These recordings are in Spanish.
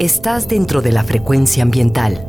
Estás dentro de la frecuencia ambiental.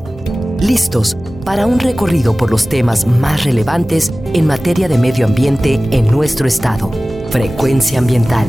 Listos para un recorrido por los temas más relevantes en materia de medio ambiente en nuestro estado. Frecuencia ambiental.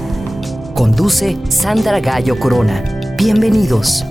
Conduce Sandra Gallo Corona. Bienvenidos.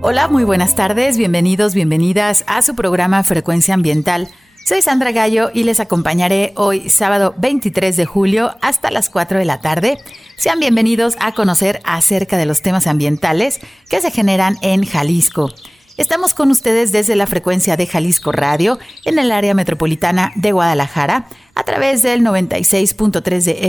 Hola, muy buenas tardes, bienvenidos, bienvenidas a su programa Frecuencia Ambiental. Soy Sandra Gallo y les acompañaré hoy sábado 23 de julio hasta las 4 de la tarde. Sean bienvenidos a conocer acerca de los temas ambientales que se generan en Jalisco. Estamos con ustedes desde la frecuencia de Jalisco Radio en el área metropolitana de Guadalajara a través del 96.3 de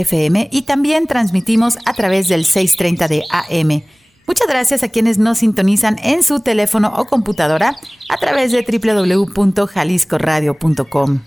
FM y también transmitimos a través del 630 de AM. Muchas gracias a quienes nos sintonizan en su teléfono o computadora a través de www.jaliscoradio.com.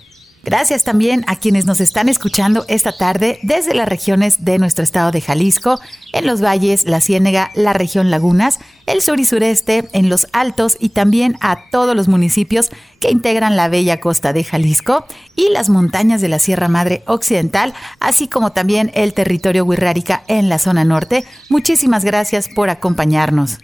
Gracias también a quienes nos están escuchando esta tarde desde las regiones de nuestro estado de Jalisco, en los valles, la Ciénega, la región Lagunas, el sur y sureste, en los altos y también a todos los municipios que integran la bella costa de Jalisco y las montañas de la Sierra Madre Occidental, así como también el territorio Huirrárica en la zona norte. Muchísimas gracias por acompañarnos.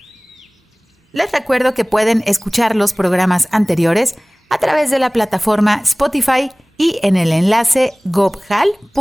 Les recuerdo que pueden escuchar los programas anteriores a través de la plataforma Spotify y en el enlace gobhal.mx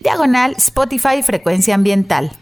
diagonal Spotify Frecuencia Ambiental.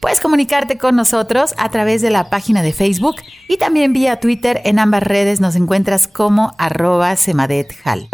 Puedes comunicarte con nosotros a través de la página de Facebook y también vía Twitter. En ambas redes nos encuentras como arroba semadethal.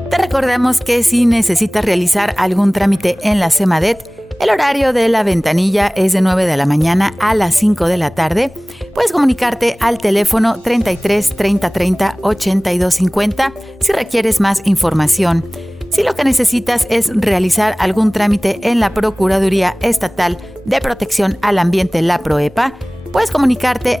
Te recordamos que si necesitas realizar algún trámite en la Semadet, el horario de la ventanilla es de 9 de la mañana a las 5 de la tarde. Puedes comunicarte al teléfono 33 30 30 82 50 si requieres más información. Si lo que necesitas es realizar algún trámite en la Procuraduría Estatal de Protección al Ambiente, la PROEPA, puedes comunicarte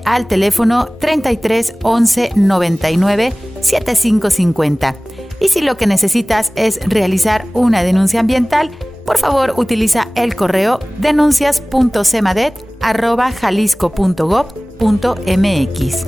al teléfono 33 11 99 7550. Y si lo que necesitas es realizar una denuncia ambiental, por favor utiliza el correo denuncias.cemadet.jalisco.gov.mx.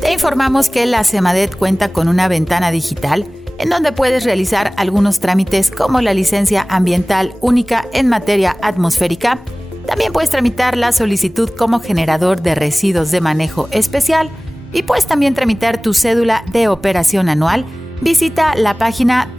Te informamos que la CEMADET cuenta con una ventana digital en donde puedes realizar algunos trámites como la licencia ambiental única en materia atmosférica. También puedes tramitar la solicitud como generador de residuos de manejo especial y puedes también tramitar tu cédula de operación anual, visita la página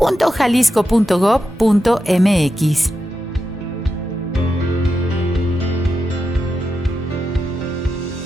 trámitesambientales.jalisco.gov.mx.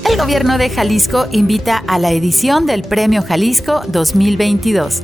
El gobierno de Jalisco invita a la edición del Premio Jalisco 2022.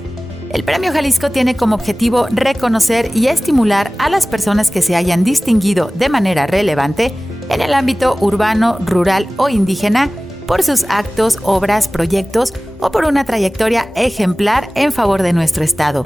El Premio Jalisco tiene como objetivo reconocer y estimular a las personas que se hayan distinguido de manera relevante en el ámbito urbano, rural o indígena por sus actos, obras, proyectos o por una trayectoria ejemplar en favor de nuestro Estado.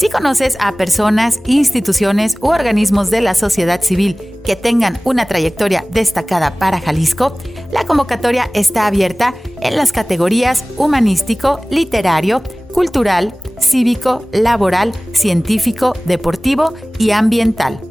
Si conoces a personas, instituciones u organismos de la sociedad civil que tengan una trayectoria destacada para Jalisco, la convocatoria está abierta en las categorías humanístico, literario, cultural, cívico, laboral, científico, deportivo y ambiental.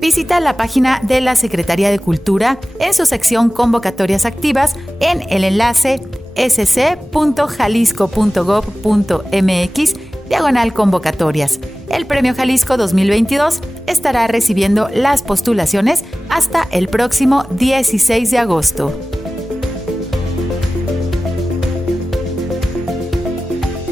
Visita la página de la Secretaría de Cultura en su sección Convocatorias Activas en el enlace sc.jalisco.gov.mx diagonal convocatorias. El Premio Jalisco 2022 estará recibiendo las postulaciones hasta el próximo 16 de agosto.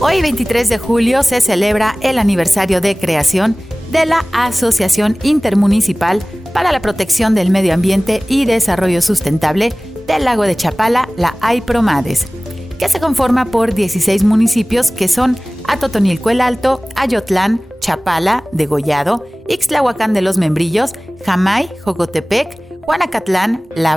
Hoy 23 de julio se celebra el aniversario de creación de la Asociación Intermunicipal para la Protección del Medio Ambiente y Desarrollo Sustentable del Lago de Chapala, la AIPROMADES, que se conforma por 16 municipios que son Atotonilco el Alto, Ayotlán, Chapala, Degollado, Ixtlahuacán de los Membrillos, Jamay, Jocotepec, Juanacatlán, La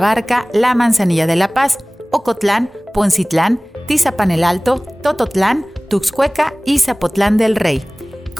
Barca, La Manzanilla de la Paz, Ocotlán, Poncitlán, Tizapan el Alto, Tototlán, Tuxcueca y Zapotlán del Rey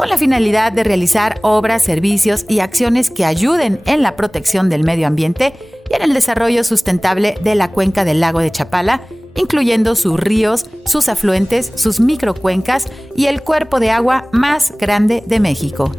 con la finalidad de realizar obras, servicios y acciones que ayuden en la protección del medio ambiente y en el desarrollo sustentable de la cuenca del lago de Chapala, incluyendo sus ríos, sus afluentes, sus microcuencas y el cuerpo de agua más grande de México.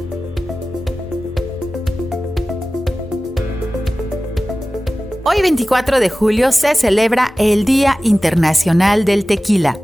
Hoy 24 de julio se celebra el Día Internacional del Tequila.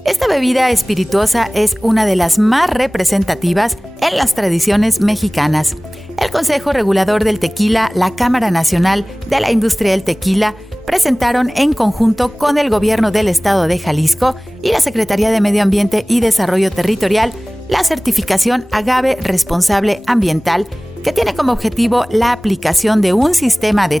bebida espirituosa es una de las más representativas en las tradiciones mexicanas. El Consejo Regulador del Tequila, la Cámara Nacional de la Industria del Tequila, presentaron en conjunto con el gobierno del estado de Jalisco y la Secretaría de Medio Ambiente y Desarrollo Territorial la certificación Agave Responsable Ambiental, que tiene como objetivo la aplicación de un sistema de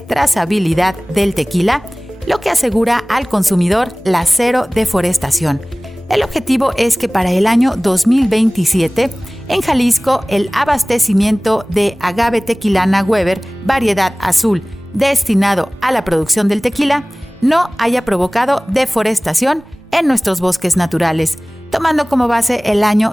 trazabilidad del tequila, lo que asegura al consumidor la cero deforestación. El objetivo es que para el año 2027, en Jalisco, el abastecimiento de agave tequilana Weber, variedad azul, destinado a la producción del tequila, no haya provocado deforestación en nuestros bosques naturales, tomando como base el año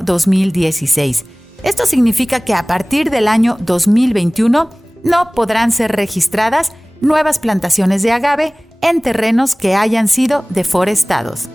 2016. Esto significa que a partir del año 2021 no podrán ser registradas nuevas plantaciones de agave en terrenos que hayan sido deforestados.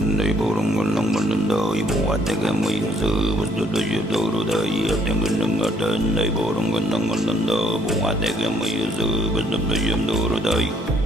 걷는다 이 보름 걸렁 걷는다 이 보아태가 모여서 벗어도 유도로다 이 앞장 걷는 같다 이 보름 걸렁 걷는다 보아태가 모여서 벗어도 유도로다 이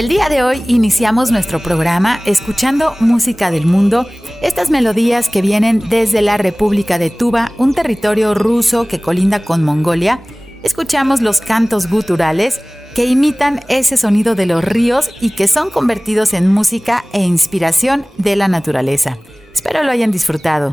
El día de hoy iniciamos nuestro programa escuchando música del mundo, estas melodías que vienen desde la República de Tuba, un territorio ruso que colinda con Mongolia. Escuchamos los cantos guturales que imitan ese sonido de los ríos y que son convertidos en música e inspiración de la naturaleza. Espero lo hayan disfrutado.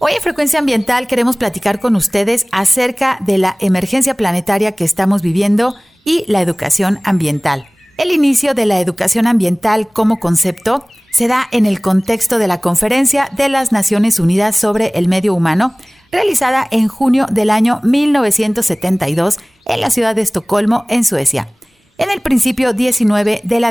Hoy en Frecuencia Ambiental queremos platicar con ustedes acerca de la emergencia planetaria que estamos viviendo y la educación ambiental. El inicio de la educación ambiental como concepto se da en el contexto de la Conferencia de las Naciones Unidas sobre el Medio Humano, realizada en junio del año 1972 en la ciudad de Estocolmo, en Suecia. En el principio 19 de la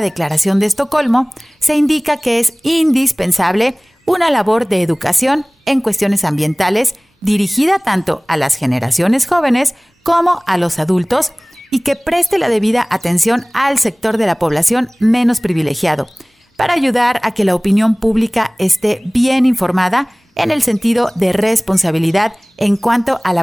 Declaración de Estocolmo se indica que es indispensable una labor de educación en cuestiones ambientales dirigida tanto a las generaciones jóvenes como a los adultos y que preste la debida atención al sector de la población menos privilegiado, para ayudar a que la opinión pública esté bien informada en el sentido de responsabilidad en cuanto a la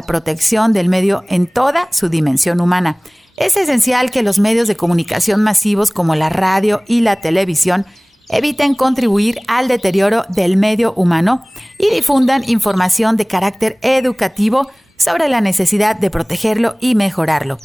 protección del medio en toda su dimensión humana. Es esencial que los medios de comunicación masivos como la radio y la televisión eviten contribuir al deterioro del medio humano y difundan información de carácter educativo sobre la necesidad de protegerlo y mejorarlo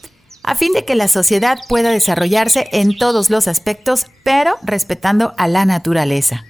a fin de que la sociedad pueda desarrollarse en todos los aspectos, pero respetando a la naturaleza.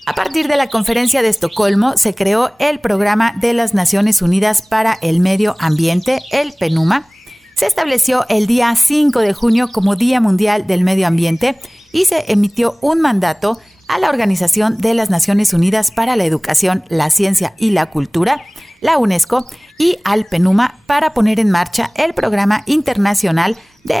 A partir de la conferencia de Estocolmo se creó el Programa de las Naciones Unidas para el Medio Ambiente, el PENUMA. Se estableció el día 5 de junio como Día Mundial del Medio Ambiente y se emitió un mandato a la Organización de las Naciones Unidas para la Educación, la Ciencia y la Cultura, la UNESCO, y al PENUMA para poner en marcha el Programa Internacional de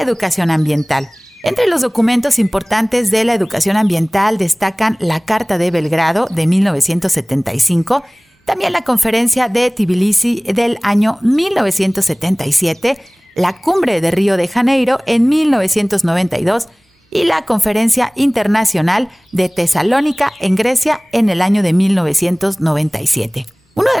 Educación Ambiental. Entre los documentos importantes de la educación ambiental destacan la Carta de Belgrado de 1975, también la Conferencia de Tbilisi del año 1977, la Cumbre de Río de Janeiro en 1992 y la Conferencia Internacional de Tesalónica en Grecia en el año de 1997. Uno de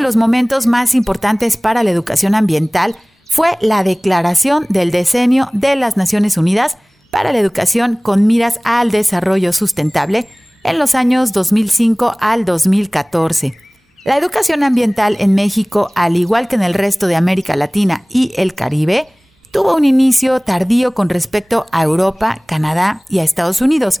los momentos más importantes para la educación ambiental fue la declaración del Decenio de las Naciones Unidas para la educación con miras al desarrollo sustentable en los años 2005 al 2014. La educación ambiental en México, al igual que en el resto de América Latina y el Caribe, tuvo un inicio tardío con respecto a Europa, Canadá y a Estados Unidos.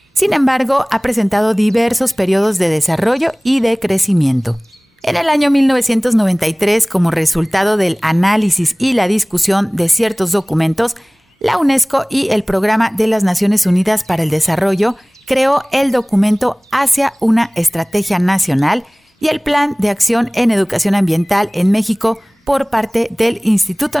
Sin embargo, ha presentado diversos periodos de desarrollo y de crecimiento. En el año 1993, como resultado del análisis y la discusión de ciertos documentos, la UNESCO y el Programa de las Naciones Unidas para el Desarrollo creó el documento Hacia una Estrategia Nacional y el Plan de Acción en Educación Ambiental en México por parte del Instituto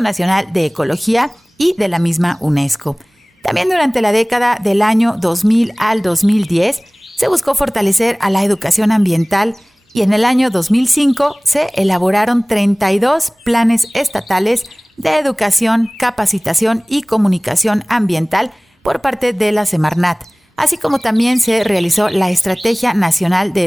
Nacional de Ecología y de la misma UNESCO. También durante la década del año 2000 al 2010 se buscó fortalecer a la educación ambiental y en el año 2005 se elaboraron 32 planes estatales de Educación, Capacitación y Comunicación Ambiental por parte de la Semarnat, así como también se realizó la Estrategia Nacional de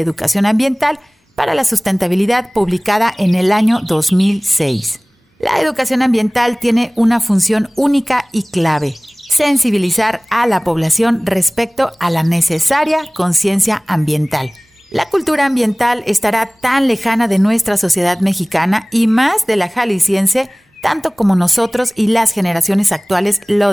Educación Ambiental para la Sustentabilidad publicada en el año 2006. La educación ambiental tiene una función única y clave, sensibilizar a la población respecto a la necesaria conciencia ambiental. La cultura ambiental estará tan lejana de nuestra sociedad mexicana y más de la jalisciense tanto como nosotros y las generaciones actuales lo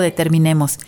determinemos.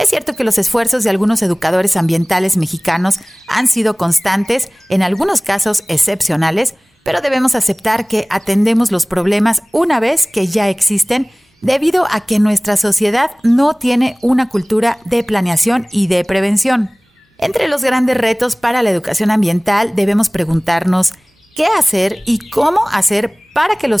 Es cierto que los esfuerzos de algunos educadores ambientales mexicanos han sido constantes, en algunos casos excepcionales, pero debemos aceptar que atendemos los problemas una vez que ya existen debido a que nuestra sociedad no tiene una cultura de planeación y de prevención. Entre los grandes retos para la educación ambiental debemos preguntarnos qué hacer y cómo hacer para que los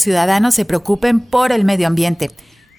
ciudadanos se preocupen por el medio ambiente.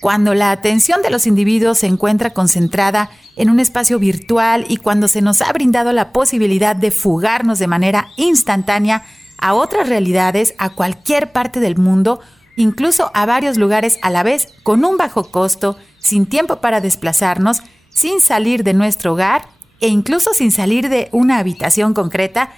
Cuando la atención de los individuos se encuentra concentrada en un espacio virtual y cuando se nos ha brindado la posibilidad de fugarnos de manera instantánea a otras realidades, a cualquier parte del mundo, incluso a varios lugares a la vez, con un bajo costo, sin tiempo para desplazarnos, sin salir de nuestro hogar e incluso sin salir de una habitación concreta,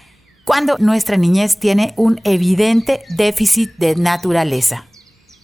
cuando nuestra niñez tiene un evidente déficit de naturaleza.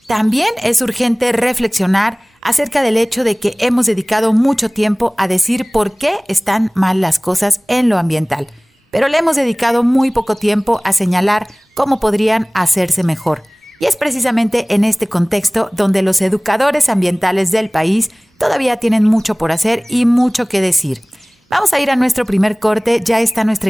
También es urgente reflexionar acerca del hecho de que hemos dedicado mucho tiempo a decir por qué están mal las cosas en lo ambiental, pero le hemos dedicado muy poco tiempo a señalar cómo podrían hacerse mejor. Y es precisamente en este contexto donde los educadores ambientales del país todavía tienen mucho por hacer y mucho que decir. Vamos a ir a nuestro primer corte, ya está nuestra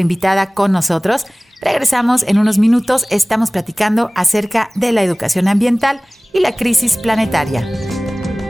invitada con nosotros. Regresamos en unos minutos, estamos platicando acerca de la educación ambiental y la crisis planetaria.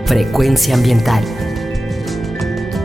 Frecuencia ambiental.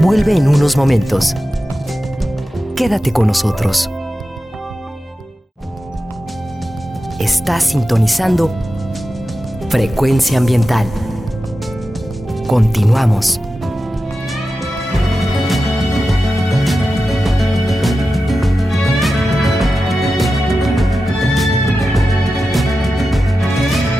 Vuelve en unos momentos. Quédate con nosotros. Estás sintonizando Frecuencia ambiental. Continuamos.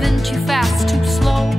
Living too fast, too slow.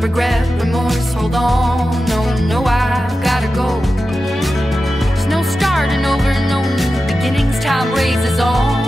Regret, remorse, hold on. No, no, I've gotta go. There's no starting over, no new beginnings. Time raises on.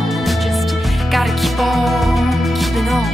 Just gotta keep on keeping on.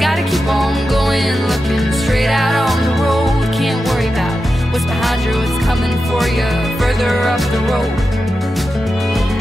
Gotta keep on going, looking straight out on the road. Can't worry about what's behind you, what's coming for you further up the road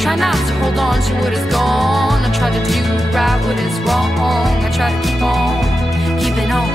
Try not to hold on to what is gone. I try to do right what is wrong. I try to keep on keeping on.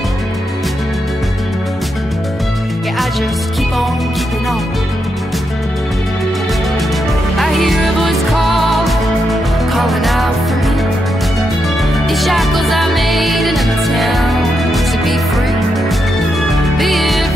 Yeah, I just keep on keeping on. I hear a voice call, calling out for me. These shackles I made in an attempt to be free. Be it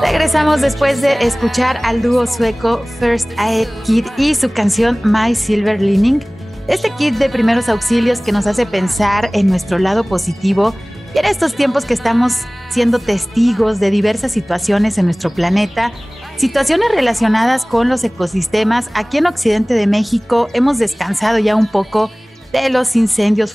Regresamos después de escuchar al dúo sueco First Aid Kit y su canción My Silver Lining. Este kit de primeros auxilios que nos hace pensar en nuestro lado positivo y en estos tiempos que estamos siendo testigos de diversas situaciones en nuestro planeta, situaciones relacionadas con los ecosistemas. Aquí en Occidente de México hemos descansado ya un poco de los incendios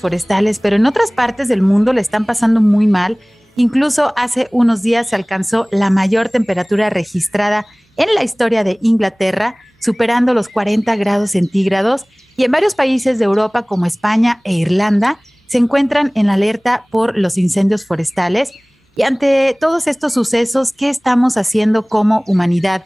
forestales, pero en otras partes del mundo le están pasando muy mal. Incluso hace unos días se alcanzó la mayor temperatura registrada en la historia de Inglaterra, superando los 40 grados centígrados, y en varios países de Europa como España e Irlanda se encuentran en alerta por los incendios forestales. Y ante todos estos sucesos, ¿qué estamos haciendo como humanidad?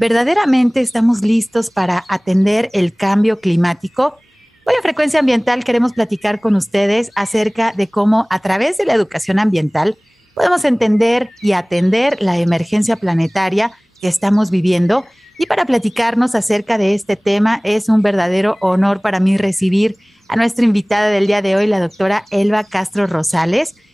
¿Verdaderamente estamos listos para atender el cambio climático? Hoy en Frecuencia Ambiental queremos platicar con ustedes acerca de cómo a través de la educación ambiental podemos entender y atender la emergencia planetaria que estamos viviendo. Y para platicarnos acerca de este tema es un verdadero honor para mí recibir a nuestra invitada del día de hoy, la doctora Elba Castro Rosales,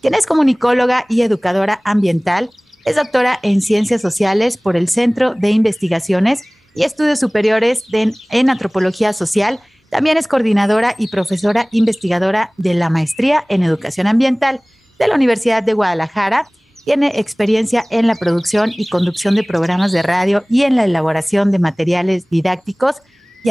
quien es comunicóloga y educadora ambiental. Es doctora en Ciencias Sociales por el Centro de Investigaciones y Estudios Superiores en Antropología Social. También es coordinadora y profesora investigadora de la Maestría en Educación Ambiental de la Universidad de Guadalajara. Tiene experiencia en la producción y conducción de programas de radio y en la elaboración de materiales didácticos y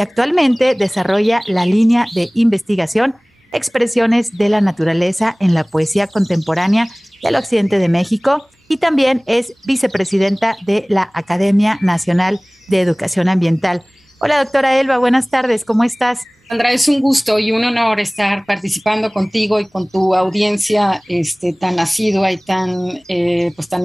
actualmente desarrolla la línea de investigación Expresiones de la Naturaleza en la Poesía Contemporánea del Occidente de México y también es vicepresidenta de la Academia Nacional de Educación Ambiental. Hola doctora Elba, buenas tardes, ¿cómo estás? Sandra, es un gusto y un honor estar participando contigo y con tu audiencia este, tan asidua y tan, eh, pues, tan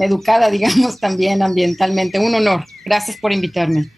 educada, digamos, también ambientalmente. Un honor. Gracias por invitarme.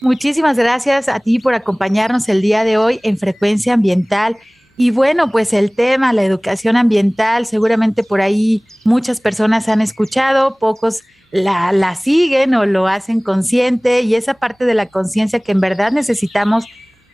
Muchísimas gracias a ti por acompañarnos el día de hoy en Frecuencia Ambiental. Y bueno, pues el tema, la educación ambiental, seguramente por ahí muchas personas han escuchado, pocos la, la siguen o lo hacen consciente y esa parte de la conciencia que en verdad necesitamos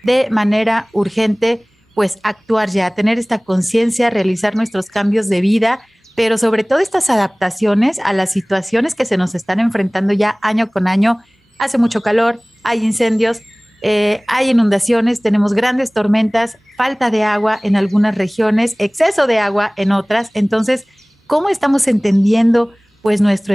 de manera urgente, pues actuar ya, tener esta conciencia, realizar nuestros cambios de vida, pero sobre todo estas adaptaciones a las situaciones que se nos están enfrentando ya año con año. Hace mucho calor, hay incendios, eh, hay inundaciones, tenemos grandes tormentas, falta de agua en algunas regiones, exceso de agua en otras. Entonces, ¿cómo estamos entendiendo pues nuestro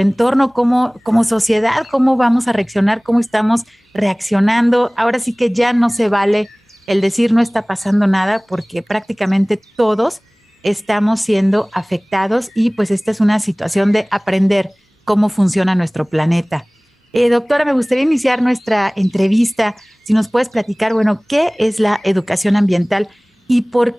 entorno como, como sociedad? ¿Cómo vamos a reaccionar? ¿Cómo estamos reaccionando? Ahora sí que ya no se vale el decir no está pasando nada porque prácticamente todos estamos siendo afectados y pues esta es una situación de aprender cómo funciona nuestro planeta. Eh, doctora, me gustaría iniciar nuestra entrevista. Si nos puedes platicar, bueno, ¿qué es la educación ambiental y por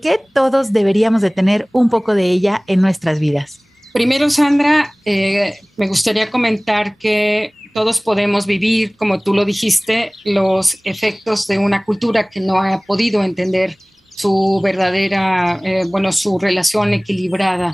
qué todos deberíamos de tener un poco de ella en nuestras vidas? Primero, Sandra, eh, me gustaría comentar que todos podemos vivir, como tú lo dijiste, los efectos de una cultura que no ha podido entender su verdadera, eh, bueno, su relación equilibrada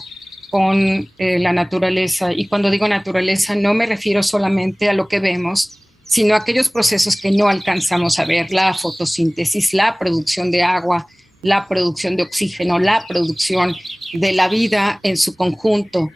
con eh, la naturaleza. Y cuando digo naturaleza, no me refiero solamente a lo que vemos, sino a aquellos procesos que no alcanzamos a ver, la fotosíntesis, la producción de agua, la producción de oxígeno, la producción de la vida en su conjunto.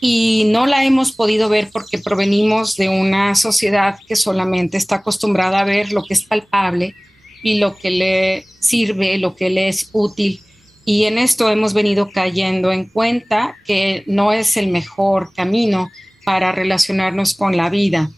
Y no la hemos podido ver porque provenimos de una sociedad que solamente está acostumbrada a ver lo que es palpable y lo que le sirve, lo que le es útil y en esto hemos venido cayendo en cuenta que no es el mejor camino para relacionarnos con la vida.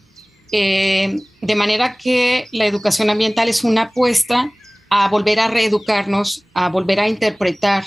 Eh, de manera que la educación ambiental es una apuesta a volver a reeducarnos, a volver a interpretar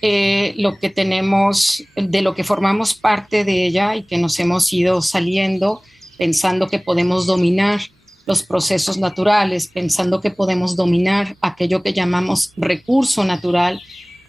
eh, lo que tenemos, de lo que formamos parte de ella y que nos hemos ido saliendo pensando que podemos dominar los procesos naturales, pensando que podemos dominar aquello que llamamos recurso natural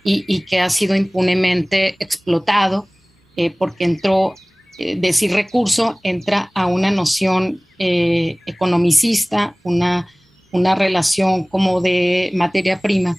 y, que ha sido impunemente explotado eh, porque entró eh, decir recurso entra a una noción eh, economicista, una, una relación como de materia prima.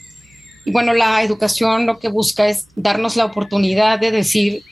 Y bueno, la educación lo que busca es darnos la oportunidad de decir,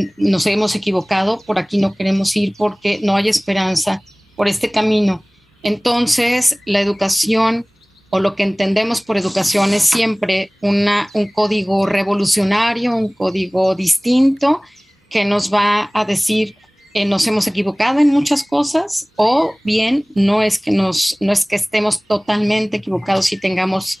nos hemos equivocado, por aquí no queremos ir porque no hay esperanza por este camino. Entonces, la educación o lo que entendemos por educación es siempre una, un código revolucionario, un código distinto que nos va a decir eh, nos hemos equivocado en muchas cosas o bien no es que nos no es que estemos totalmente equivocados y tengamos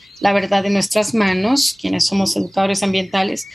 la verdad en nuestras manos quienes somos educadores ambientales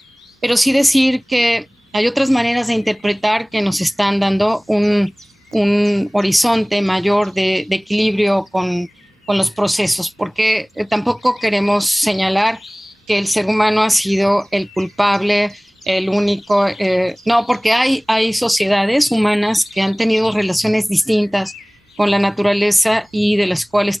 pero sí decir que hay otras maneras de interpretar que nos están dando un, un horizonte mayor de, de equilibrio con, con los procesos porque eh, tampoco queremos señalar que el ser humano ha sido el culpable el único, eh, no, porque hay, hay sociedades humanas que han tenido relaciones distintas con la naturaleza y de las cuales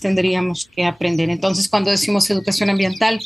tendríamos que aprender. Entonces, cuando decimos educación ambiental,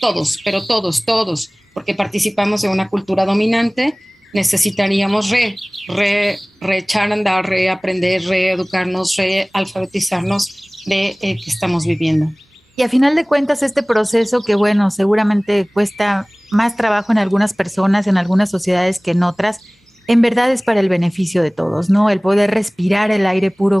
todos, pero todos, todos, porque participamos de una cultura dominante, necesitaríamos re, re, reechar andar, reaprender, reeducarnos, realfabetizarnos de eh, que estamos viviendo. Y a final de cuentas, este proceso que, bueno, seguramente cuesta más trabajo en algunas personas, en algunas sociedades que en otras, en verdad es para el beneficio de todos, ¿no? El poder respirar el aire puro,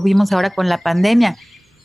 vimos ahora con la pandemia,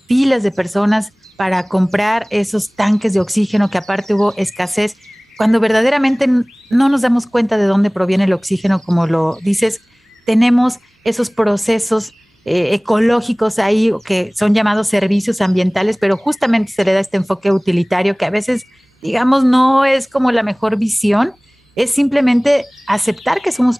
filas de personas para comprar esos tanques de oxígeno, que aparte hubo escasez, cuando verdaderamente no nos damos cuenta de dónde proviene el oxígeno, como lo dices, tenemos esos procesos eh, ecológicos ahí que son llamados servicios ambientales, pero justamente se le da este enfoque utilitario que a veces, digamos, no es como la mejor visión, es simplemente aceptar que somos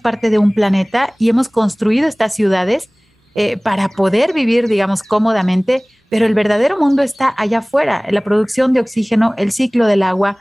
parte de un planeta y hemos construido estas ciudades eh, para poder vivir, digamos, cómodamente, pero el verdadero mundo está allá afuera, la producción de oxígeno, el ciclo del agua,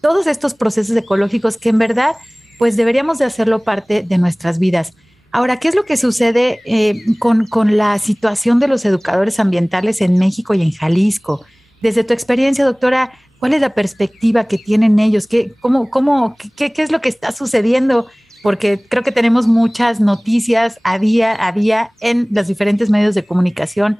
todos estos procesos ecológicos que en verdad, pues deberíamos de hacerlo parte de nuestras vidas. Ahora, ¿qué es lo que sucede eh, con, la situación de los educadores ambientales en México y en Jalisco? Desde tu experiencia, doctora, ¿cuál es la perspectiva que tienen ellos? ¿Qué, cómo, cómo, qué, qué es lo que está sucediendo? Porque creo que tenemos muchas noticias a día a día en los diferentes medios de comunicación.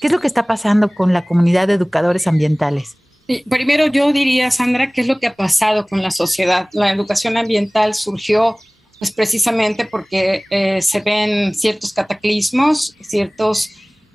¿Qué es lo que está pasando con la comunidad de educadores ambientales? Primero yo diría, Sandra, ¿qué es lo que ha pasado con la sociedad? La educación ambiental surgió pues precisamente porque eh, se ven ciertos cataclismos, ciertos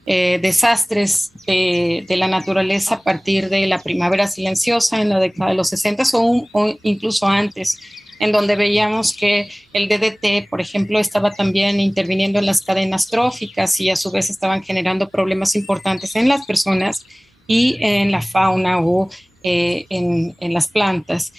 eh, desastres de, la naturaleza a partir de la primavera silenciosa en la década de los 60 o, o, incluso antes, en donde veíamos que el DDT, por ejemplo, estaba también interviniendo en las cadenas tróficas y a su vez estaban generando problemas importantes en las personas y en la fauna o eh, en, en las plantas.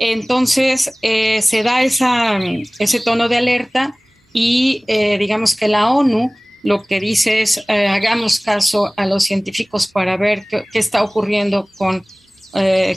Entonces eh, se da ese tono de alerta y eh, digamos que la ONU lo que dice es eh, hagamos caso a los científicos para ver qué, está ocurriendo con,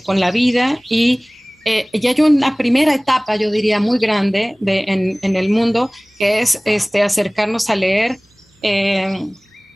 con la vida y ya hay una primera etapa, yo diría, muy grande en, el mundo, que es este, acercarnos a leer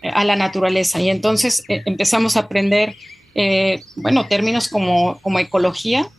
a la naturaleza. Y entonces empezamos a aprender, bueno, términos como, como ecología,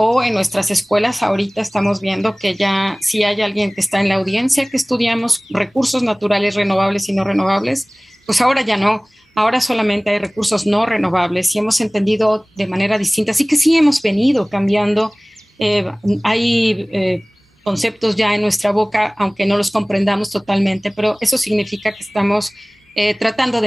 o en nuestras escuelas ahorita estamos viendo que ya si hay alguien que está en la audiencia que estudiamos recursos naturales renovables y no renovables, pues ahora ya no, ahora solamente hay recursos no renovables y hemos entendido de manera distinta, así que sí hemos venido cambiando, eh, hay eh, conceptos ya en nuestra boca, aunque no los comprendamos totalmente, pero eso significa que estamos eh, tratando de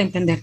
entender.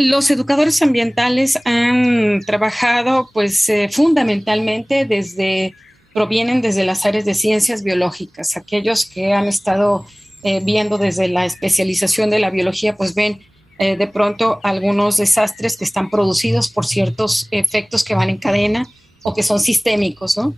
Los educadores ambientales han trabajado pues eh, fundamentalmente desde, provienen desde las áreas de ciencias biológicas. Aquellos que han estado eh, viendo desde la especialización de la biología pues ven eh, de pronto algunos desastres que están producidos por ciertos efectos que van en cadena o que son sistémicos, ¿no?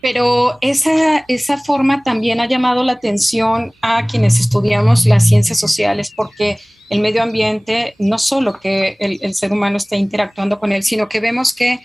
pero esa, esa forma también ha llamado la atención a quienes estudiamos las ciencias sociales porque el medio ambiente, no solo que el, ser humano esté interactuando con él, sino que vemos que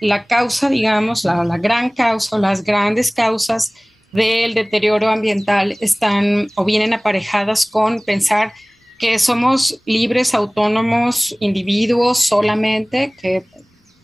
la causa, digamos, la, gran causa, las grandes causas del deterioro ambiental están o vienen aparejadas con pensar que somos libres, autónomos, individuos solamente, que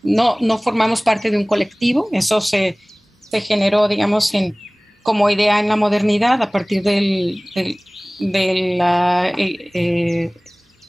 no, no formamos parte de un colectivo. Eso se, se generó, digamos, en, como idea en la modernidad a partir del, de, la, eh, eh,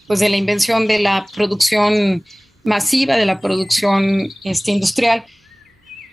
pues de la invención de la producción masiva, de la producción este, industrial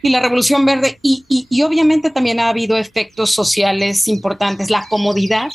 y la revolución verde. Y, y, obviamente también ha habido efectos sociales importantes. La comodidad,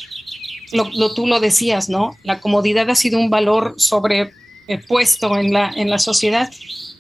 lo, tú lo decías, ¿no? La comodidad ha sido un valor sobrepuesto en la, en la sociedad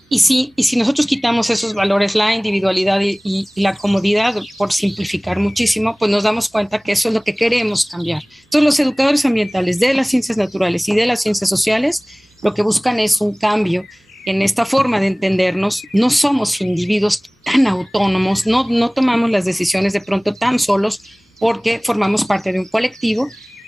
y si, y si nosotros quitamos esos valores, la individualidad y, la comodidad, por simplificar muchísimo, pues nos damos cuenta que eso es lo que queremos cambiar. Entonces los educadores ambientales de las ciencias naturales y de las ciencias sociales lo que buscan es un cambio en esta forma de entendernos. No somos individuos tan autónomos, no, no tomamos las decisiones de pronto tan solos porque formamos parte de un colectivo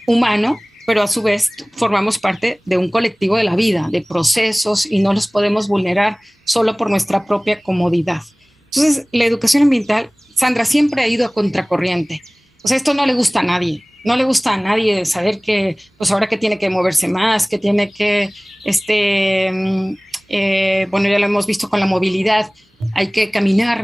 humano pero a su vez formamos parte de un colectivo de la vida, de procesos y no los podemos vulnerar solo por nuestra propia comodidad. Entonces, la educación ambiental, Sandra, siempre ha ido a contracorriente. O sea, esto no le gusta a nadie. No le gusta a nadie saber que, pues ahora que tiene que moverse más, que tiene que, este, mm, eh, bueno, ya lo hemos visto con la movilidad, hay que caminar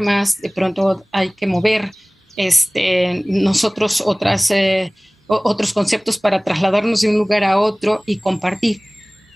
más, de pronto hay que mover, este, nosotros otras eh, otros conceptos para trasladarnos de un lugar a otro y compartir.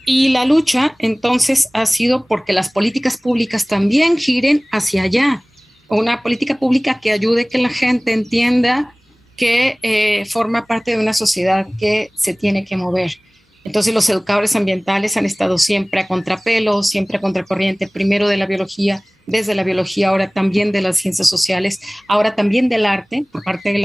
Y la lucha entonces ha sido porque las políticas públicas también giren hacia allá, una política pública que ayude que la gente entienda que eh, forma parte de una sociedad que se tiene que mover. Entonces los educadores ambientales han estado siempre a contrapelo, siempre a contracorriente, primero de la biología, desde la biología, ahora también de las ciencias sociales, ahora también del arte, por parte del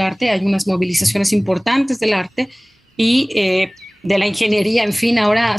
arte hay unas movilizaciones importantes del arte y eh, de la ingeniería, en fin, ahora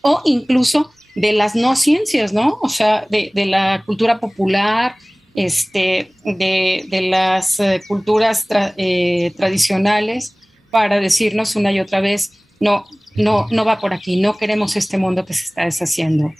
o incluso de las no ciencias, ¿no? O sea, de, la cultura popular, este, de, las eh, culturas eh, tradicionales, para decirnos una y otra vez, no, no, no va por aquí, no queremos este mundo que se está deshaciendo.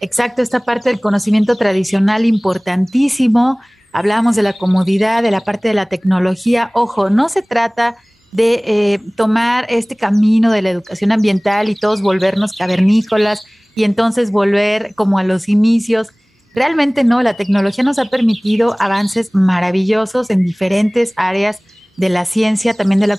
Exacto, esta parte del conocimiento tradicional importantísimo. Hablábamos de la comodidad, de la parte de la tecnología. Ojo, no se trata de eh, tomar este camino de la educación ambiental y todos volvernos cavernícolas y entonces volver como a los inicios. Realmente no, la tecnología nos ha permitido avances maravillosos en diferentes áreas de la ciencia, también de la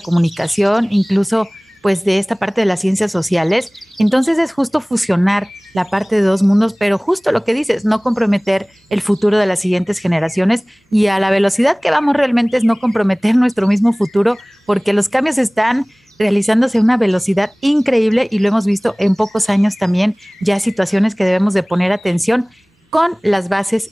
comunicación, incluso pues de esta parte de las ciencias sociales. Entonces es justo fusionar la parte de dos mundos, pero justo lo que dices, no comprometer el futuro de las siguientes generaciones y a la velocidad que vamos realmente es no comprometer nuestro mismo futuro porque los cambios están realizándose a una velocidad increíble y lo hemos visto en pocos años también, ya situaciones que debemos de poner atención con las bases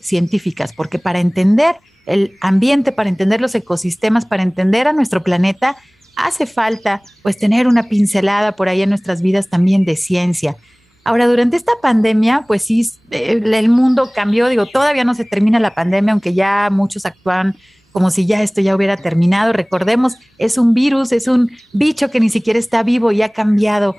científicas, porque para entender el ambiente, para entender los ecosistemas, para entender a nuestro planeta, hace falta pues tener una pincelada por ahí en nuestras vidas también de ciencia. Ahora, durante esta pandemia, pues sí, eh, el mundo cambió, digo, todavía no se termina la pandemia, aunque ya muchos actúan como si ya esto ya hubiera terminado. Recordemos, es un virus, es un bicho que ni siquiera está vivo y ha cambiado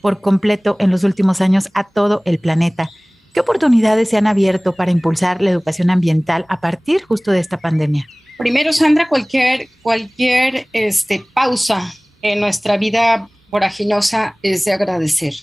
por completo en los últimos años a todo el planeta. ¿Qué oportunidades se han abierto para impulsar la educación ambiental a partir justo de esta pandemia? Primero, Sandra, cualquier, cualquier este, pausa en nuestra vida voraginosa es de agradecer.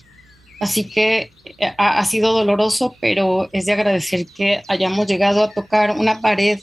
Así que eh, ha, sido doloroso, pero es de agradecer que hayamos llegado a tocar una pared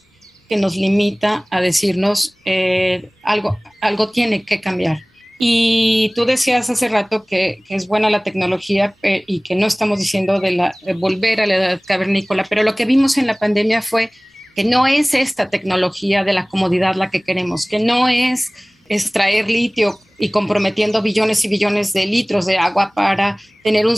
que nos limita a decirnos eh, algo, algo tiene que cambiar. Y tú decías hace rato que, es buena la tecnología y que no estamos diciendo de, de volver a la edad cavernícola, pero lo que vimos en la pandemia fue que no es esta tecnología de la comodidad la que queremos, que no es extraer litio y comprometiendo billones y billones de litros de agua para tener un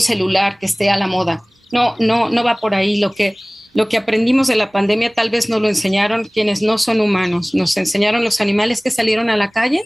celular que esté a la moda. No, no, no va por ahí. Lo que, lo que aprendimos de la pandemia tal vez nos lo enseñaron quienes no son humanos. Nos enseñaron los animales que salieron a la calle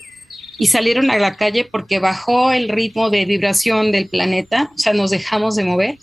y salieron a la calle porque bajó el ritmo de vibración del planeta, o sea, nos dejamos de mover.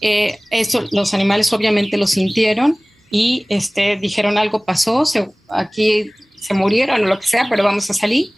Eh, eso los animales obviamente lo sintieron y este, dijeron algo pasó, aquí se murieron o lo que sea, pero vamos a salir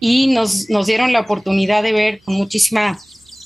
y nos, nos dieron la oportunidad de ver con muchísima,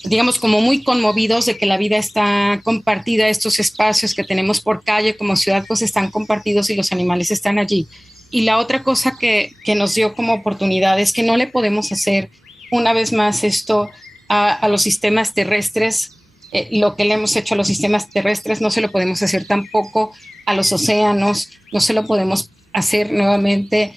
digamos, como muy conmovidos de que la vida está compartida, estos espacios que tenemos por calle como ciudad, pues están compartidos y los animales están allí. Y la otra cosa que, que nos dio como oportunidad es que no le podemos hacer una vez más esto a, a los sistemas terrestres. Eh, lo que le hemos hecho a los sistemas terrestres no se lo podemos hacer tampoco a los océanos, no se lo podemos hacer nuevamente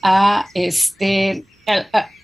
a este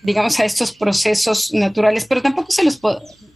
digamos, a estos procesos naturales, pero tampoco se los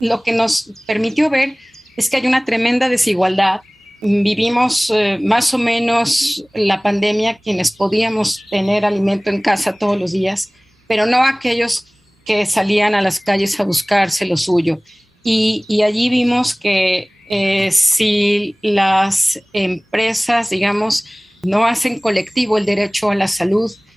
lo que nos permitió ver es que hay una tremenda desigualdad. Vivimos eh, más o menos la pandemia quienes podíamos tener alimento en casa todos los días, pero no aquellos que salían a las calles a buscarse lo suyo. Y, allí vimos que eh, si las empresas, digamos, no hacen colectivo el derecho a la salud,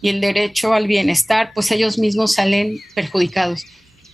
y el derecho al bienestar, pues ellos mismos salen perjudicados.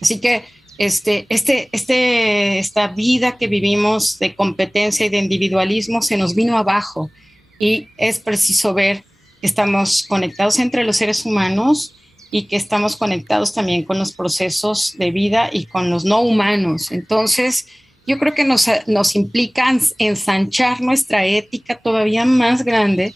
Así que este, este, este, esta vida que vivimos de competencia y de individualismo se nos vino abajo y es preciso ver que estamos conectados entre los seres humanos y que estamos conectados también con los procesos de vida y con los no humanos. Entonces, yo creo que nos, nos implica ensanchar nuestra ética todavía más grande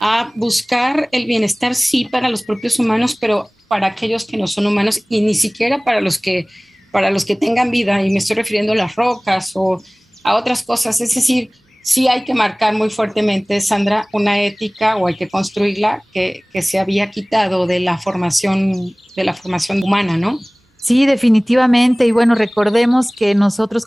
a buscar el bienestar, sí, para los propios humanos, pero para aquellos que no son humanos y ni siquiera para los que, para los que tengan vida, y me estoy refiriendo a las rocas o a otras cosas. Es decir, sí hay que marcar muy fuertemente, Sandra, una ética o hay que construirla que, que se había quitado de la formación, de la formación humana, ¿no? Sí, definitivamente. Y bueno, recordemos que nosotros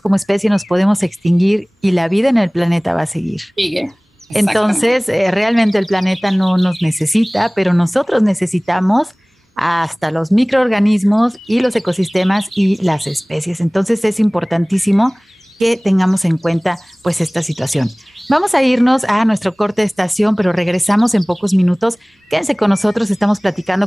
como especie nos podemos extinguir y la vida en el planeta va a seguir. Sigue. Entonces, eh, realmente el planeta no nos necesita, pero nosotros necesitamos hasta los microorganismos y los ecosistemas y las especies. Entonces es importantísimo que tengamos en cuenta pues esta situación. Vamos a irnos a nuestro corte de estación, pero regresamos en pocos minutos. Quédense con nosotros, estamos platicando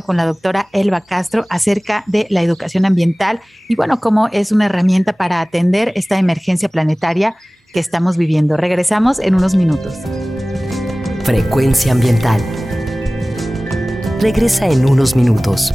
con la doctora Elba Castro acerca de la educación ambiental y bueno, cómo es una herramienta para atender esta emergencia planetaria que estamos viviendo. Regresamos en unos minutos. Frecuencia ambiental. Regresa en unos minutos.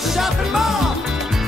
shopping mall.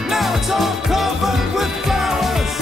Now it's all covered with flowers.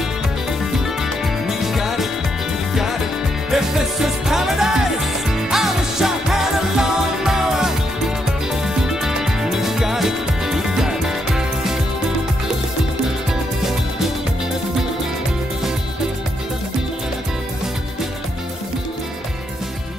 We got it, we got it. If this is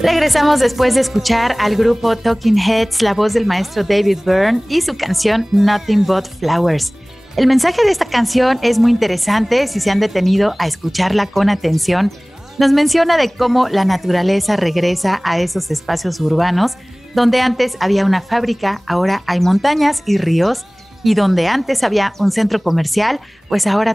Regresamos después de escuchar al grupo Talking Heads, la voz del maestro David Byrne y su canción Nothing But Flowers. El mensaje de esta canción es muy interesante si se han detenido a escucharla con atención. Nos menciona de cómo la naturaleza regresa a esos espacios urbanos Donde antes había una fábrica, ahora hay montañas y ríos. Y donde antes había un centro comercial, pues ahora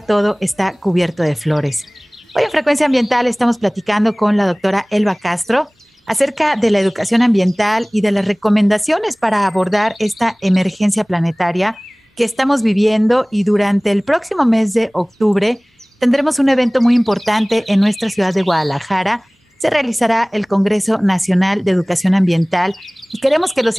todo está cubierto de flores. Hoy en Frecuencia Ambiental estamos platicando con la doctora Elba Castro acerca de la educación ambiental y de las recomendaciones para abordar esta emergencia planetaria que estamos viviendo y durante el próximo mes de octubre tendremos un evento muy importante en nuestra ciudad de Guadalajara se realizará el Congreso Nacional de Educación Ambiental y queremos que los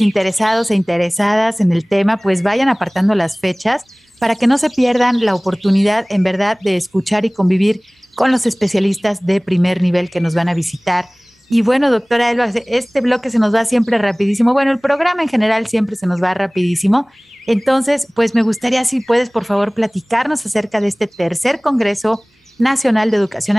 interesados e interesadas en el tema pues vayan apartando las fechas para que no se pierdan la oportunidad en verdad de escuchar y convivir con los especialistas de primer nivel que nos van a visitar. Y bueno, doctora Elba, este bloque se nos va siempre rapidísimo. Bueno, el programa en general siempre se nos va rapidísimo. Entonces, pues me gustaría si puedes, por favor, platicarnos acerca de este tercer Congreso Nacional de Educación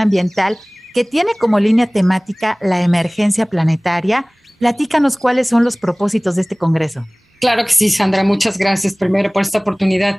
Ambiental que tiene como línea temática la emergencia planetaria. Platícanos cuáles son los propósitos de este Congreso. Claro que sí, Sandra. Muchas gracias primero por esta oportunidad.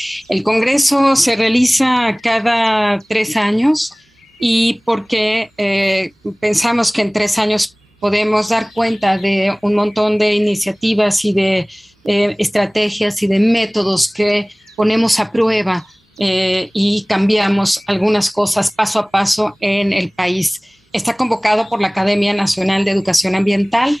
El Congreso se realiza cada tres años y porque eh, pensamos que en tres años podemos dar cuenta de un montón de iniciativas y de eh, estrategias y de métodos que ponemos a prueba eh, y cambiamos algunas cosas paso a paso en el país. Está convocado por la Academia Nacional de Educación Ambiental.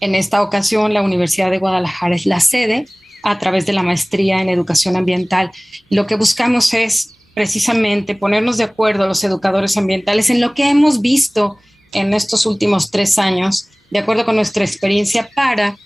En esta ocasión, la Universidad de Guadalajara es la sede a través de la maestría en educación ambiental. Lo que buscamos es precisamente ponernos de acuerdo los educadores ambientales en lo que hemos visto en estos últimos tres años, de acuerdo con nuestra experiencia, para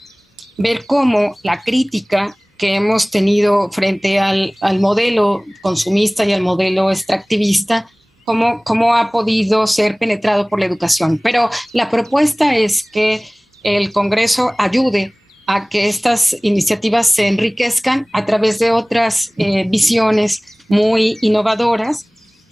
ver cómo la crítica que hemos tenido frente al, modelo consumista y al modelo extractivista, cómo, cómo ha podido ser penetrado por la educación. Pero la propuesta es que el Congreso ayude a que estas iniciativas se enriquezcan a través de otras eh, visiones muy innovadoras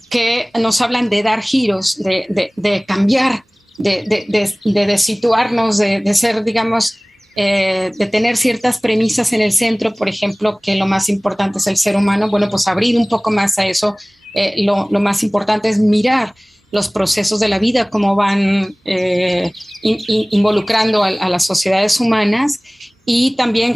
que nos hablan de dar giros, de, cambiar, de, de, situarnos, de, ser, digamos, eh, de tener ciertas premisas en el centro, por ejemplo, que lo más importante es el ser humano, bueno, pues abrir un poco más a eso. Eh, lo, más importante es mirar los procesos de la vida, cómo van eh, involucrando a, las sociedades humanas y también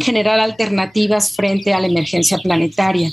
generar alternativas frente a la emergencia planetaria.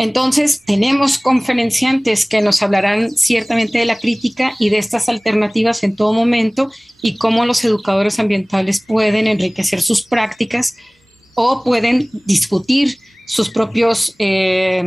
Entonces, tenemos conferenciantes que nos hablarán ciertamente de la crítica y de estas alternativas en todo momento y cómo los educadores ambientales pueden enriquecer sus prácticas o pueden discutir sus propios eh,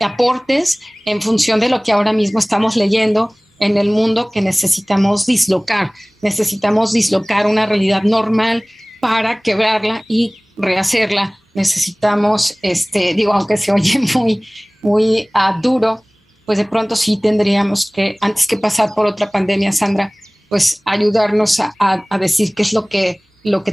aportes en función de lo que ahora mismo estamos leyendo en el mundo que necesitamos dislocar. Necesitamos dislocar una realidad normal para quebrarla y rehacerla necesitamos, este, digo, aunque se oye muy, muy uh, duro, pues de pronto sí tendríamos que, antes que pasar por otra pandemia, Sandra, pues ayudarnos a, a, decir qué es lo que, lo que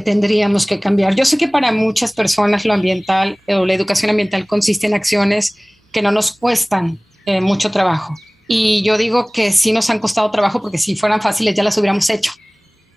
tendríamos que cambiar. Yo sé que para muchas personas lo ambiental o la educación ambiental consiste en acciones que no nos cuestan eh, mucho trabajo. Y yo digo que sí nos han costado trabajo porque si fueran fáciles ya las hubiéramos hecho.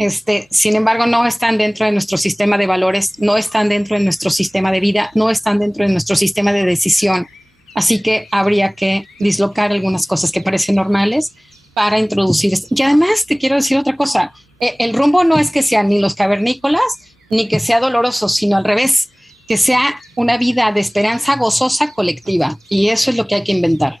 Este, sin embargo, no están dentro de nuestro sistema de valores, no están dentro de nuestro sistema de vida, no están dentro de nuestro sistema de decisión. Así que habría que dislocar algunas cosas que parecen normales para introducir. Y además te quiero decir otra cosa, e, el rumbo no es que sean ni los cavernícolas ni que sea doloroso, sino al revés, que sea una vida de esperanza gozosa colectiva. Y eso es lo que hay que inventar.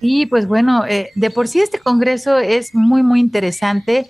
Y pues bueno, eh, de por sí este Congreso es muy, muy interesante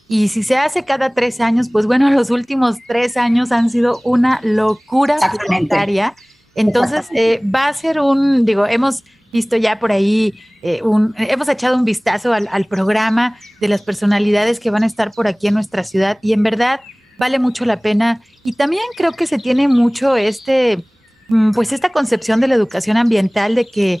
y si se hace cada tres años, pues bueno, los últimos tres años han sido una locura planetaria. Entonces, eh, va a ser un, digo, hemos visto ya por ahí, eh, un, hemos echado un vistazo al, al, programa de las personalidades que van a estar por aquí en nuestra ciudad y en verdad vale mucho la pena. Y también creo que se tiene mucho este, mm, pues esta concepción de la educación ambiental de que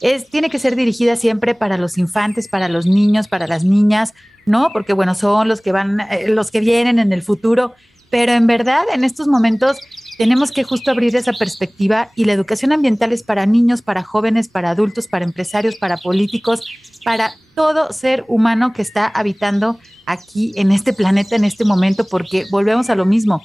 es, tiene que ser dirigida siempre para los infantes, para los niños, para las niñas, ¿no? Porque bueno, son los que van, eh, los que vienen en el futuro, pero en verdad en estos momentos tenemos que justo abrir esa perspectiva y la educación ambiental es para niños, para jóvenes, para adultos, para empresarios, para políticos, para todo ser humano que está habitando aquí en este planeta en este momento, porque volvemos a lo mismo,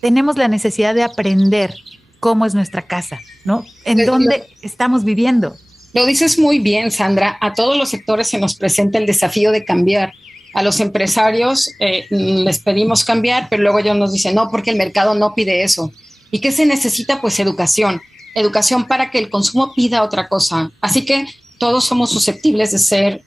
tenemos la necesidad de aprender cómo es nuestra casa, ¿no? En dónde estamos viviendo. Lo dices muy bien, Sandra. A todos los sectores se nos presenta el desafío de cambiar. A los empresarios eh, les pedimos cambiar, pero luego ellos nos dicen, no, porque el mercado no pide eso. ¿Y qué se necesita? Pues educación. Educación para que el consumo pida otra cosa. Así que todos somos susceptibles de ser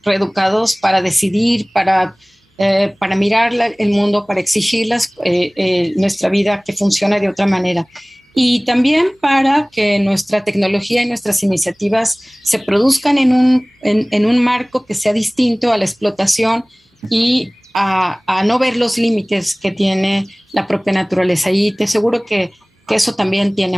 reeducados para decidir, para, eh, para mirar el mundo, para exigir eh, eh, nuestra vida que funcione de otra manera. Y también para que nuestra tecnología y nuestras iniciativas se produzcan en un, en, un marco que sea distinto a la explotación y a, a, no ver los límites que tiene la propia naturaleza. Y te aseguro que, que eso también tiene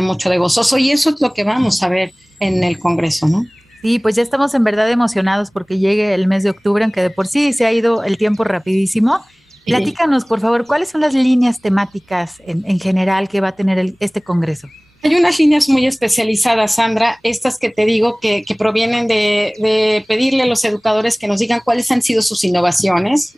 mucho de gozoso y eso es lo que vamos a ver en el Congreso, ¿no? Sí, pues ya estamos en verdad emocionados porque llegue el mes de octubre, aunque de por sí se ha ido el tiempo rapidísimo. Platícanos, por favor, ¿cuáles son las líneas temáticas en, general que va a tener este Congreso? Hay unas líneas muy especializadas, Sandra, estas que te digo que, provienen de, pedirle a los educadores que nos digan cuáles han sido sus innovaciones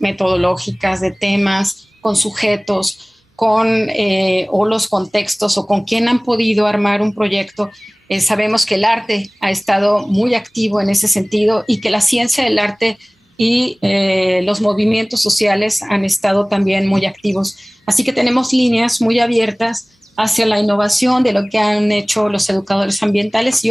metodológicas, de temas, con sujetos, con eh, o los contextos o con quién han podido armar un proyecto eh, sabemos que el arte ha estado muy activo en ese sentido y que la ciencia del arte y eh, los movimientos sociales han estado también muy activos. Así que tenemos líneas muy abiertas hacia la innovación de lo que han hecho los educadores ambientales y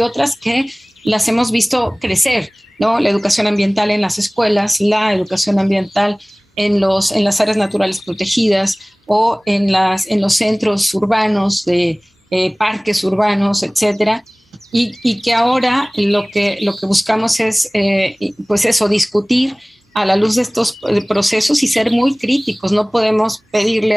otras que las hemos visto crecer, ¿no? La educación ambiental en las escuelas, la educación ambiental en, los, en las áreas naturales protegidas o en, las, en los centros urbanos de eh, parques urbanos, etcétera. Y, que ahora lo que, lo que buscamos es, eh, pues eso, discutir a la luz de estos eh, procesos y ser muy críticos. No podemos pedirle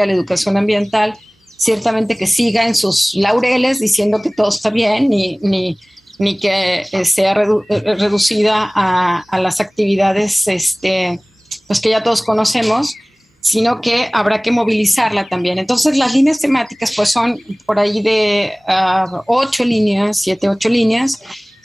a la educación ambiental ciertamente que siga en sus laureles diciendo que todo está bien, ni, ni, ni que sea reducida a, a, las actividades este, pues que ya todos conocemos, sino que habrá que movilizarla también. Entonces, las líneas temáticas, pues son por ahí de ah, ocho líneas, siete, ocho líneas,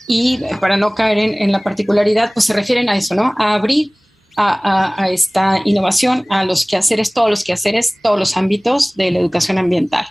y para no caer en, la particularidad, pues se refieren a eso, ¿no? A abrir a, esta innovación, a los quehaceres, todos los quehaceres, todos los ámbitos de la educación ambiental.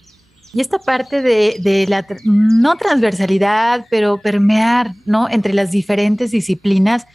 Y esta parte de, de, la no transversalidad, pero permear, ¿no? Entre las diferentes disciplinas.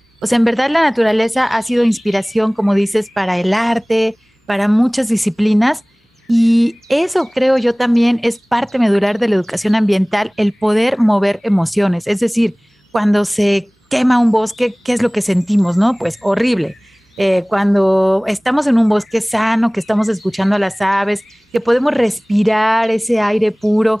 O sea, en verdad la naturaleza ha sido inspiración, como dices, para el arte, para muchas disciplinas. Y eso creo yo también es parte medular de la educación ambiental, el poder mover emociones. Es decir, cuando se quema un bosque, ¿qué es lo que sentimos? ¿No? Pues horrible. Eh, cuando estamos en un bosque sano, que estamos escuchando a las aves, que podemos respirar ese aire puro,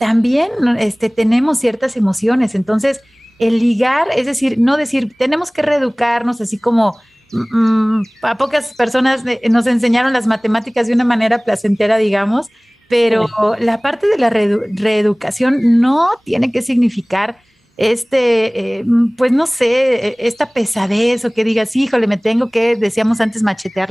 también este, tenemos ciertas emociones. Entonces, el ligar, es decir, no decir, tenemos que reeducarnos así como Mm, a pocas personas nos enseñaron las matemáticas de una manera placentera, digamos, pero la parte de la reeducación no tiene que significar este, eh, pues no sé, e, esta pesadez o que digas, híjole, me tengo que, decíamos antes, machetear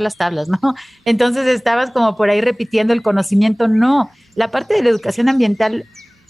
las tablas, ¿no? Entonces estabas como por ahí repitiendo el conocimiento. No, la parte de la educación ambiental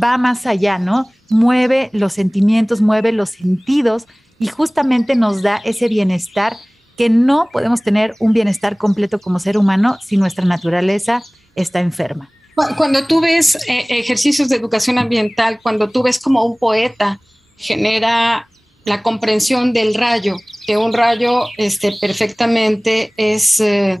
va más allá, ¿no? Mueve los sentimientos, mueve los sentidos y justamente nos da ese bienestar que no podemos tener un bienestar completo como ser humano si nuestra naturaleza está enferma. Cuando tú ves eh, ejercicios de educación ambiental, cuando tú ves como un poeta genera la comprensión del rayo, que un rayo este, perfectamente es, eh,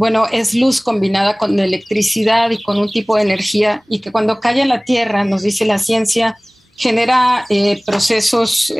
bueno, es luz combinada con electricidad y con un tipo de energía, y que cuando cae en la Tierra, nos dice la ciencia, genera eh, procesos,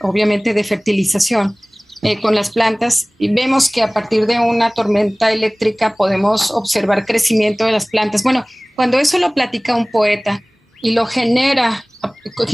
obviamente, de fertilización eh, con las plantas y vemos que a partir de una tormenta eléctrica podemos observar crecimiento de las plantas. Bueno, cuando eso lo platica un poeta y lo genera,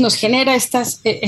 nos genera estas, eh,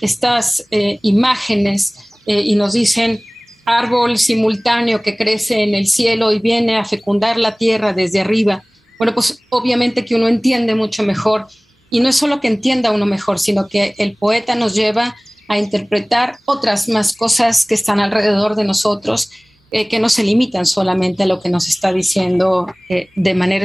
estas eh, imágenes y nos dicen árbol simultáneo que crece en el cielo y viene a fecundar la tierra desde arriba. Bueno, pues obviamente que uno entiende mucho mejor y no es solo que entienda uno mejor, sino que el poeta nos lleva a interpretar otras más cosas que están alrededor de nosotros, eh, que no se limitan solamente a lo que nos está diciendo eh, de manera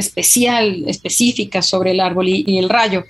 especial, específica sobre el árbol y, el rayo.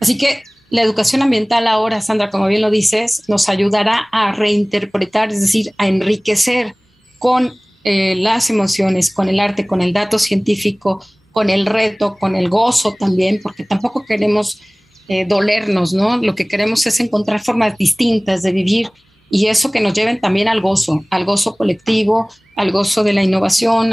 Así que la educación ambiental ahora, Sandra, como bien lo dices, nos ayudará a reinterpretar, es decir, a enriquecer con eh, las emociones, con el arte, con el dato científico, con el reto, con el gozo también, porque tampoco queremos eh, dolernos, ¿no? Lo que queremos es encontrar formas distintas de vivir y eso que nos lleven también al gozo, al gozo colectivo, al gozo de la innovación,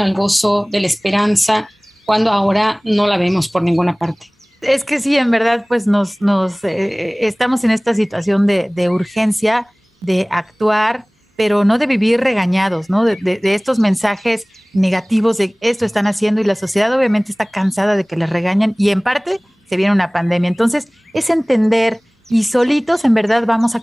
al gozo de la esperanza, cuando ahora no la vemos por ninguna parte. Es que sí, en verdad, pues nos, nos eh, estamos en esta situación de, de, urgencia, de actuar, pero no de vivir regañados, ¿no? De, de, de, estos mensajes negativos de esto están haciendo y la sociedad obviamente está cansada de que les regañan y en parte se viene una pandemia. Entonces, es entender y solitos en verdad vamos a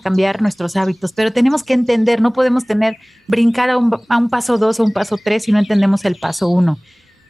cambiar nuestros hábitos, pero tenemos que entender, no podemos tener, brincar a un paso dos o un paso tres si no entendemos el paso uno.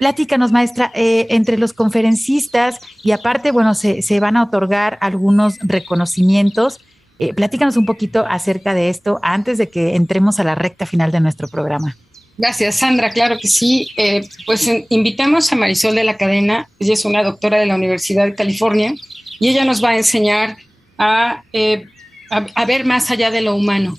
Platícanos, maestra, eh, entre los conferencistas y aparte, bueno, se, van a otorgar algunos reconocimientos. Eh, platícanos un poquito acerca de esto antes de que entremos a la recta final de nuestro programa. Gracias, Sandra. Claro que sí. Eh, pues invitamos a Marisol de la Cadena. Ella es una doctora de la Universidad de California y ella nos va a enseñar a, eh, a, ver más allá de lo humano,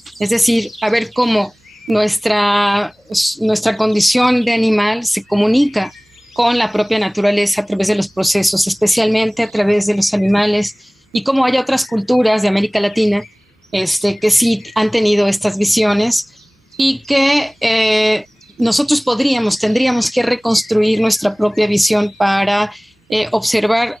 es decir, a ver cómo nuestra, nuestra condición de animal se comunica con la propia naturaleza a través de los procesos, especialmente a través de los animales, y cómo hay otras culturas de América Latina este, que sí han tenido estas visiones y que eh, nosotros podríamos, tendríamos que reconstruir nuestra propia visión para eh, observar,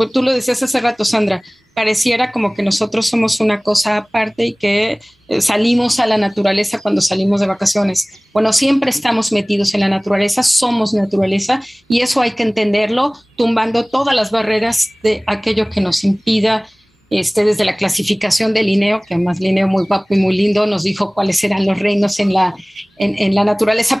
tú lo decías hace rato, Sandra, pareciera como que nosotros somos una cosa aparte y que eh, salimos a la naturaleza cuando salimos de vacaciones. Bueno, siempre estamos metidos en la naturaleza, somos naturaleza y eso hay que entenderlo tumbando todas las barreras de aquello que nos impida este, desde la clasificación de Linneo, que además Linneo muy guapo y muy lindo nos dijo cuáles eran los reinos en la, en, la naturaleza,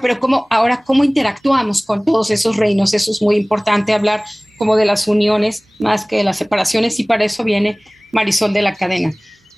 pero cómo, ahora cómo interactuamos con todos esos reinos, eso es muy importante hablar como de las uniones más que de las separaciones y para eso viene Marisol de la Cadena.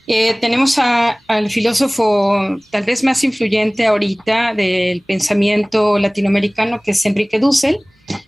Eh, tenemos al filósofo tal vez más influyente ahorita del pensamiento latinoamericano, que es Enrique Dussel,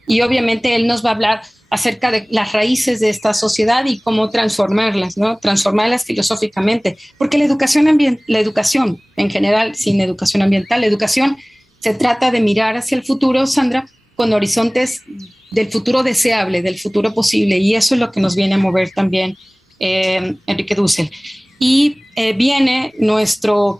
y obviamente él nos va a hablar acerca de las raíces de esta sociedad y cómo transformarlas, ¿no? Transformarlas filosóficamente, porque la educación la educación en general, sin educación ambiental, la educación se trata de mirar hacia el futuro, Sandra, con horizontes del futuro deseable, del futuro posible, y eso es lo que nos viene a mover también eh, Enrique Dussel. Y eh, viene nuestro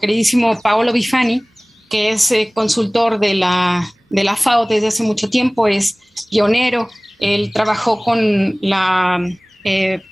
queridísimo Paolo Bifani, que es eh, consultor de la, de la FAO desde hace mucho tiempo, es pionero él trabajó con la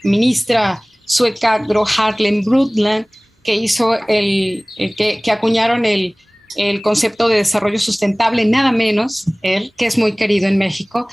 ministra sueca Gro Harlem Brundtland, que hizo el, el que, que, acuñaron el, el, concepto de desarrollo sustentable, nada menos, él, que es muy querido en México,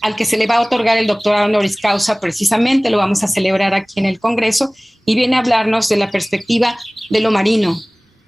al que se le va a otorgar el doctorado honoris causa, precisamente lo vamos a celebrar aquí en el Congreso, y viene a hablarnos de la perspectiva de lo marino,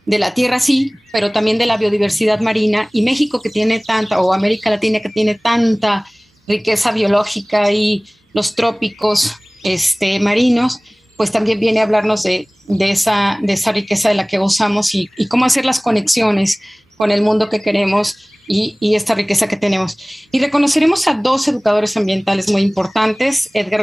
de la tierra sí, pero también de la biodiversidad marina, y México que tiene tanta, o América Latina que tiene tanta riqueza biológica y los trópicos este, marinos, pues también viene a hablarnos de, de, esa, de esa riqueza de la que gozamos y, cómo hacer las conexiones con el mundo que queremos y, esta riqueza que tenemos. Y reconoceremos a dos educadores ambientales muy importantes, Edgar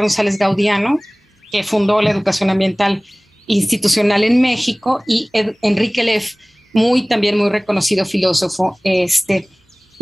González Gaudiano, que fundó la educación ambiental institucional en México, y Enrique Leff, muy también muy reconocido filósofo, este,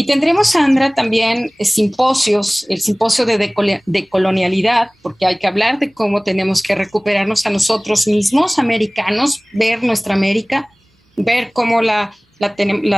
y tendremos, Sandra, también simposios, el simposio de decolonialidad, porque hay que hablar de cómo tenemos que recuperarnos a nosotros mismos, americanos, ver nuestra América, ver cómo la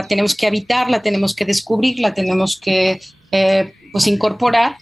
tenemos que habitar, la tenemos que descubrir, la tenemos que eh, pues incorporar.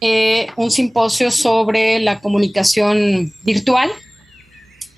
Eh, un simposio sobre la comunicación virtual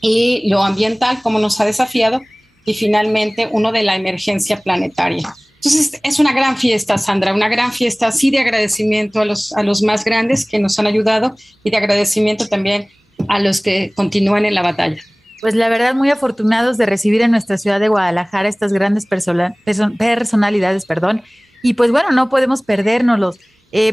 y lo ambiental, cómo nos ha desafiado, y finalmente uno de la emergencia planetaria. Entonces, es una gran fiesta, Sandra, una gran fiesta, sí, de agradecimiento a los, a los más grandes que nos han ayudado y de agradecimiento también a los que continúan en la batalla. Pues la verdad, muy afortunados de recibir en nuestra ciudad de Guadalajara estas grandes persona, person, personalidades, perdón. Y pues bueno, no podemos perdérnoslos. Eh,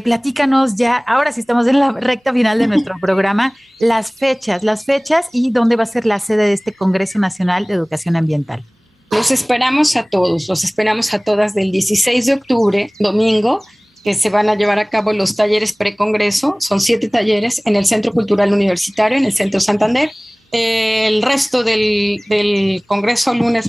platícanos ya, ahora sí estamos en la recta final de nuestro programa, las fechas, las fechas y dónde va a ser la sede de este Congreso Nacional de Educación Ambiental. Los esperamos a todos, los esperamos a todas del 16 de octubre, domingo, que se van a llevar a cabo los talleres precongreso. Son siete talleres en el Centro Cultural Universitario, en el Centro Santander. El resto del, del Congreso, lunes,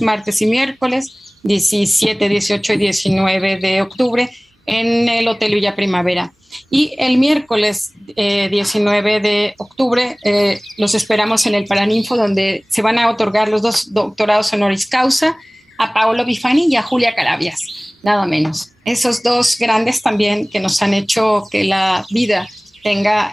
martes y miércoles, 17, 18 y 19 de octubre, en el Hotel Villa Primavera. Y el miércoles eh, 19 de octubre eh, los esperamos en el Paraninfo, donde se van a otorgar los dos doctorados honoris causa a Paolo Bifani y a Julia Carabias, nada menos. Esos dos grandes también que nos han hecho que la vida tenga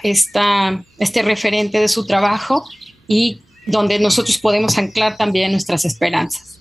esta, este referente de su trabajo y donde nosotros podemos anclar también nuestras esperanzas.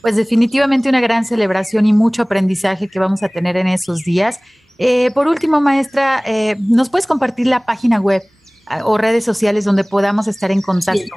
Pues definitivamente una gran celebración y mucho aprendizaje que vamos a tener en esos días. Eh, por último, maestra, eh, ¿nos puedes compartir la página web ah, o redes sociales donde podamos estar en contacto?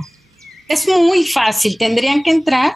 Es muy fácil, tendrían que entrar,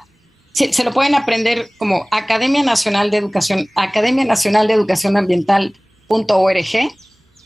se, lo pueden aprender como Academia Nacional de Educación, Academia Nacional de Educación Ambiental.org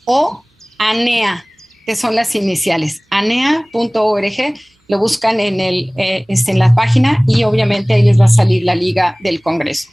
o ANEA, que son las iniciales, anea.org, lo buscan en, el, eh, este, en la página y obviamente ahí les va a salir la liga del Congreso.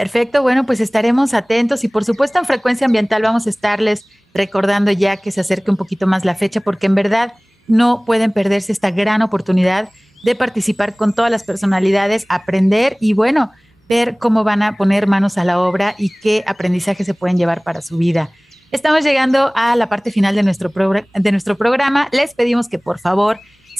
Perfecto, bueno, pues estaremos atentos y por supuesto en frecuencia ambiental vamos a estarles recordando ya que se acerque un poquito más la fecha porque en verdad no pueden perderse esta gran oportunidad de participar con todas las personalidades, aprender y bueno, ver cómo van a poner manos a la obra y qué aprendizaje se pueden llevar para su vida. Estamos llegando a la parte final de nuestro, de nuestro programa. Les pedimos que por favor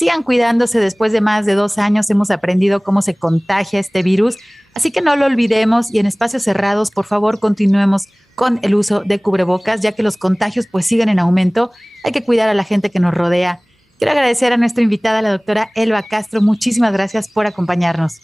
sigan cuidándose. Después de más de dos años hemos aprendido cómo se contagia este virus. Así que no lo olvidemos y en espacios cerrados, por favor, continuemos con el uso de cubrebocas, ya que los contagios pues siguen en aumento. Hay que cuidar a la gente que nos rodea. Quiero agradecer a nuestra invitada, la doctora Elba Castro. Muchísimas gracias por acompañarnos.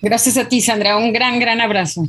Gracias a ti, Sandra. Un gran, gran abrazo.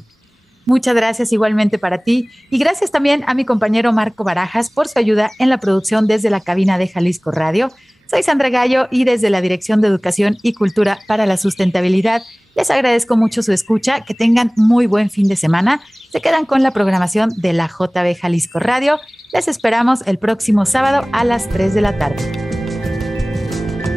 Muchas gracias igualmente para ti y gracias también a mi compañero Marco Barajas por su ayuda en la producción desde la cabina de Jalisco Radio. Soy Sandra Gallo y desde la Dirección de Educación y Cultura para la Sustentabilidad les agradezco mucho su escucha, que tengan muy buen fin de semana. Se quedan con la programación de la JB Jalisco Radio. Les esperamos el próximo sábado a las 3 de la tarde.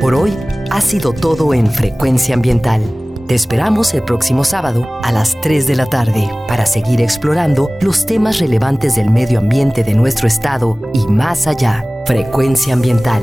Por hoy ha sido todo en Frecuencia Ambiental te esperamos el próximo sábado a las 3 de la tarde para seguir explorando los temas relevantes del medio ambiente de nuestro estado y más allá. Frecuencia Ambiental,